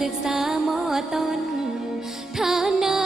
ศึกษามอต้นฐานะ